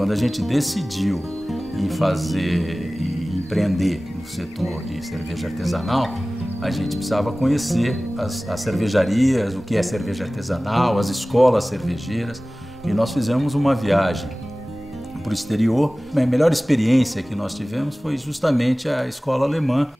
quando a gente decidiu em fazer e empreender no setor de cerveja artesanal, a gente precisava conhecer as, as cervejarias, o que é cerveja artesanal, as escolas cervejeiras, e nós fizemos uma viagem para o exterior. A melhor experiência que nós tivemos foi justamente a escola alemã.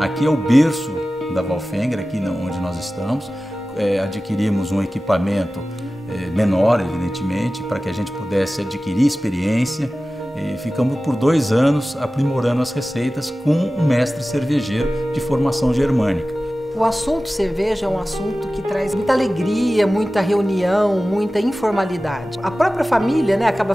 Aqui é o berço da Valfenger, aqui onde nós estamos. É, adquirimos um equipamento é, menor, evidentemente, para que a gente pudesse adquirir experiência. E ficamos por dois anos aprimorando as receitas com um mestre cervejeiro de formação germânica. O assunto cerveja é um assunto que traz muita alegria, muita reunião, muita informalidade. A própria família né, acaba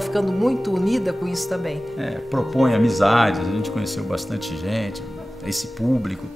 ficando muito unida com isso também. É, propõe amizades, a gente conheceu bastante gente, esse público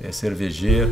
é, cervejeiro.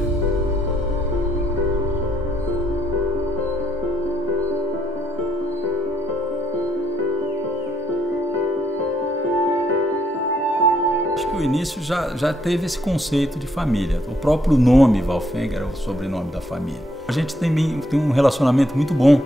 Acho que o início já, já teve esse conceito de família. O próprio nome Valfeng era o sobrenome da família. A gente tem, tem um relacionamento muito bom,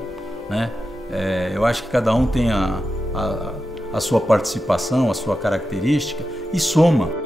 né? É, eu acho que cada um tem a, a, a sua participação, a sua característica e soma.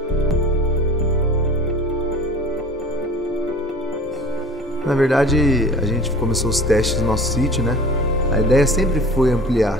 Na verdade, a gente começou os testes no nosso sítio, né? A ideia sempre foi ampliar,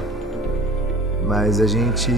mas a gente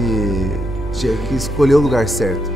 tinha que escolher o lugar certo.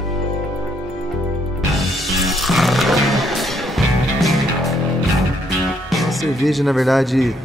A cerveja, na verdade,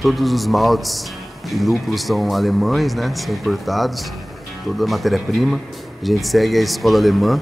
todos os maltes e lúpulos são alemães, né? São importados, toda a matéria-prima. A gente segue a escola alemã,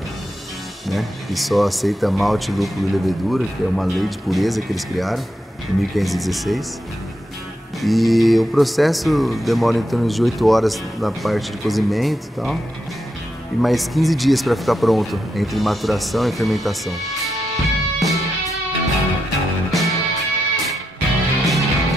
né? Que só aceita malte, lúpulo e levedura, que é uma lei de pureza que eles criaram em 1516. E o processo demora em torno de 8 horas na parte de cozimento e tal, e mais 15 dias para ficar pronto entre maturação e fermentação.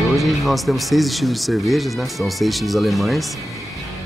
Hoje nós temos seis estilos de cervejas, né? São seis estilos alemães.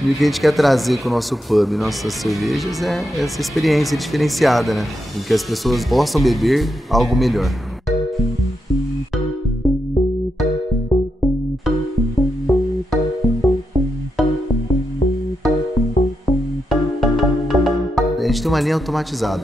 E o que a gente quer trazer com o nosso pub e nossas cervejas é essa experiência diferenciada, né? Em que as pessoas possam beber algo melhor. A gente tem uma linha automatizada.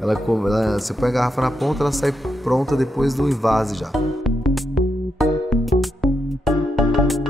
Ela, ela, você põe a garrafa na ponta, ela sai pronta depois do invase já.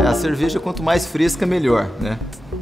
A cerveja, quanto mais fresca, melhor, né?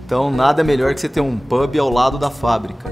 Então, nada melhor que você ter um pub ao lado da fábrica.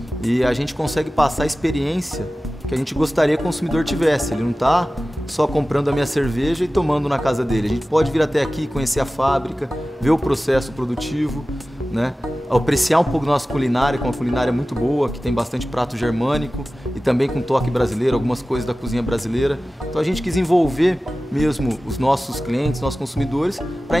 E a gente consegue passar a experiência que a gente gostaria que o consumidor tivesse. Ele não está só comprando a minha cerveja e tomando na casa dele. A gente pode vir até aqui, conhecer a fábrica, ver o processo produtivo, né? apreciar um pouco nossa culinária, com uma culinária muito boa, que tem bastante prato germânico e também com toque brasileiro, algumas coisas da cozinha brasileira. Então a gente quis envolver mesmo os nossos clientes, nossos consumidores, para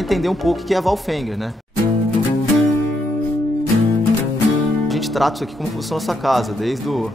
entender um pouco o que é a Valfenger, né? A gente trata isso aqui como se fosse a nossa casa, desde o,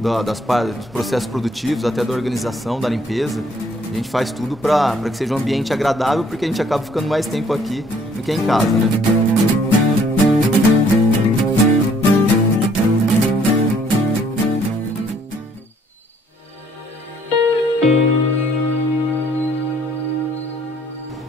da, das, dos processos produtivos até da organização, da limpeza. A gente faz tudo para que seja um ambiente agradável, porque a gente acaba ficando mais tempo aqui do que em casa, né?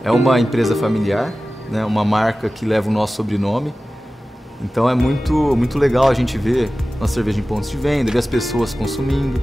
É uma empresa familiar, né, uma marca que leva o nosso sobrenome. Então é muito, muito legal a gente ver nossa cerveja em pontos de venda, ver as pessoas consumindo,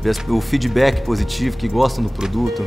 ver o feedback positivo, que gostam do produto.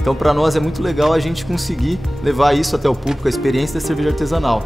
Então para nós é muito legal a gente conseguir levar isso até o público, a experiência da cerveja artesanal.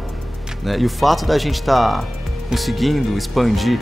Né? E o fato da gente estar tá conseguindo expandir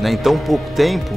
né, em tão pouco tempo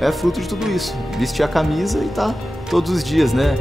é fruto de tudo isso. Vestir a camisa e tá todos os dias, né?